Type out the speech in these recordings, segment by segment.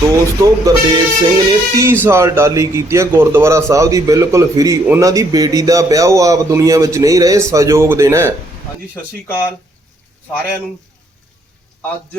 ਦੋਸਤੋ, ਗੁਰਦੇਵ ਸਿੰਘ ਨੇ 30 ਸਾਲ ਡਾਲੀ ਕੀਤੀ ਹੈ। ਗੁਰਦੁਆਰਾ ਸਾਹਿਬ ਦੀ ਬਿਲਕੁਲ ਫ੍ਰੀ। ਉਹਨਾਂ ਦੀ ਬੇਟੀ ਦਾ ਵਿਆਹ ਉਹ ਆਪ ਦੁਨੀਆ ਵਿੱਚ ਨਹੀਂ ਰਹੇ, ਸਹਿਯੋਗ ਦੇਣਾ ਹੈ। ਹਾਂਜੀ, ਸਤਿ ਸ਼੍ਰੀ ਅਕਾਲ ਸਾਰਿਆਂ ਨੂੰ। ਅੱਜ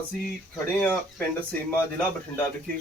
ਅਸੀਂ ਖੜੇ ਆ ਪਿੰਡ ਸੇਮਾ ਜ਼ਿਲ੍ਹਾ ਬਠਿੰਡਾ ਵਿਖੇ।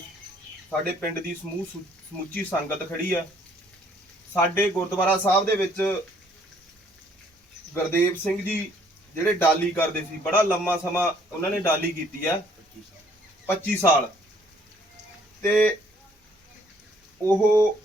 ਸਾਡੇ ਪਿੰਡ ਦੀ ਸਮੂਹ ਸੁ- ਸਮੁੱਚੀ ਸੰਗਤ ਖੜੀ ਹੈ ਸਾਡੇ ਗੁਰਦੁਆਰਾ ਸਾਹਿਬ ਦੇ ਵਿੱਚ ਗੁਰਦੇਵ ਸਿੰਘ ਜੀ, ਜਿਹੜੇ ਡਾਲੀ ਕਰਦੇ ਸੀ, ਬੜਾ ਲੰਮਾ ਸਮਾਂ ਉਹਨਾਂ ਨੇ ਡਾਲੀ ਕੀਤੀ ਹੈ 25 ਸਾਲ। ਤੇ ਉਹ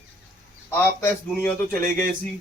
ਆਪ ਤਾਂ ਇਸ ਦੁਨੀਆ ਤੋਂ ਚਲੇ ਗਏ ਸੀ।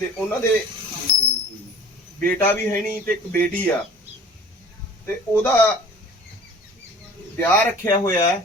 ਤੇ ਉਹਨਾਂ ਦੇ ਬੇਟਾ ਵੀ ਹੈ ਨਹੀਂ ਤੇ ਇੱਕ ਬੇਟੀ ਆ। ਤੇ ਉਹਦਾ ਵਿਆਹ ਰੱਖਿਆ ਹੋਇਆ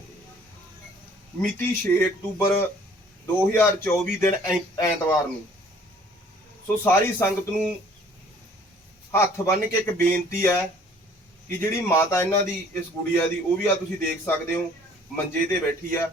ਮਿਤੀ 6 ਅਕਤੂਬਰ 2024 ਦਿਨ ਐਤਵਾਰ ਨੂੰ। ਸੋ ਸਾਰੀ ਸੰਗਤ ਨੂੰ ਹੱਥ ਬੰਨ ਕੇ ਇੱਕ ਬੇਨਤੀ ਹੈ ਕਿ ਜਿਹੜੀ ਮਾਤਾ ਇਹਨਾਂ ਦੀ, ਇਸ ਗੁੜੀਆ ਦੀ, ਉਹ ਵੀ ਆ ਤੁਸੀਂ ਦੇਖ ਸਕਦੇ ਹੋ, ਮੰਜੇ ਤੇ ਬੈਠੀ ਆ।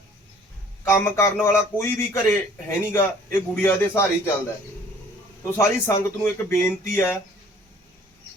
ਕੰਮ ਕਰਨ ਵਾਲਾ ਕੋਈ ਵੀ ਘਰੇ ਹੈ ਨਹੀਂਗਾ ਇਹ ਗੁੜੀਆ ਦੇ ਸਹਾਰੇ ਹੀ ਚੱਲਦਾ ਹੈ। ਸਾਰੀ ਸੰਗਤ ਨੂੰ ਇੱਕ ਬੇਨਤੀ ਹੈ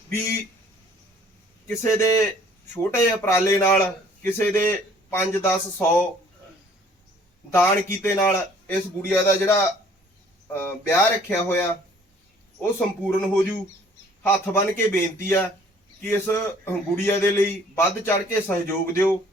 ਵੀ ਕਿਸੇ ਦੇ ਛੋਟੇ ਉਪਰਾਲੇ ਨਾਲ, ਕਿਸੇ ਦੇ 5 10 100 ਦਾਨ ਕੀਤੇ ਨਾਲ ਇਸ ਗੁੜੀਆ ਦਾ ਜਿਹੜਾ ਵਿਆਹ ਰੱਖਿਆ ਹੋਇਆ, ਉਹ ਸੰਪੂਰਨ ਹੋ ਜੂ। ਹੱਥ ਬੰਨ ਕੇ ਬੇਨਤੀ ਆ ਕਿ ਇਸ ਗੁੜੀਆ ਦੇ ਲਈ ਵੱਧ ਚੜ ਕੇ ਸਹਿਯੋਗ ਦਿਓ।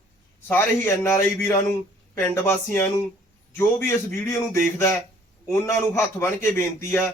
ਸਾਰੇ ਹੀ ਐਨ ਆਰ ਆਈ ਵੀਰਾਂ ਨੂੰ, ਪਿੰਡ ਵਾਸੀਆਂ ਨੂੰ, ਜੋ ਵੀ ਇਸ ਵੀਡੀਓ ਨੂੰ ਦੇਖਦਾ ਉਹਨਾਂ ਨੂੰ ਹੱਥ ਬੰਨ ਕੇ ਬੇਨਤੀ ਆ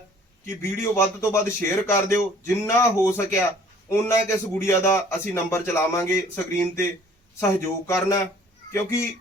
ਕਿ ਵੀਡੀਓ ਵੱਧ ਤੋਂ ਵੱਧ ਸ਼ੇਅਰ ਕਰ ਦਿਓ। ਜਿੰਨਾ ਹੋ ਸਕਿਆ ਉਹਨਾਂ ਕਿ ਇਸ ਗੁੜੀਆ ਦਾ ਅਸੀਂ ਨੰਬਰ ਚਲਾਵਾਂਗੇ ਸਕਰੀਨ ਤੇ ਸਹਿਯੋਗ ਕਰਨਾ। ਕਿਉਂਕਿ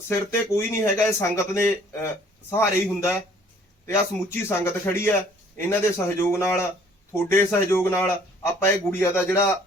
ਸਿਰ ਤੇ ਕੋਈ ਨਹੀਂ ਹੈਗਾ, ਇਹ ਸੰਗਤ ਦੇ ਸਹਾਰੇ ਹੀ ਹੁੰਦਾ ਹੈ। ਤੇ ਆ ਸਮੁੱਚੀ ਸੰਗਤ ਖੜੀ ਆ ਇਹਨਾਂ ਦੇ ਸਹਿਯੋਗ ਨਾਲ ਤੁਹਾਡੇ ਸਹਿਯੋਗ ਨਾਲ ਆਪਾਂ ਇਹ ਗੁੜੀਆ ਦਾ ਜਿਹੜਾ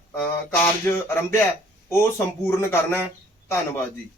ਕਾਰਜ ਆਰੰਭਿਆ, ਉਹ ਸੰਪੂਰਨ ਕਰਨਾ ਧੰਨਵਾਦ ਜੀ।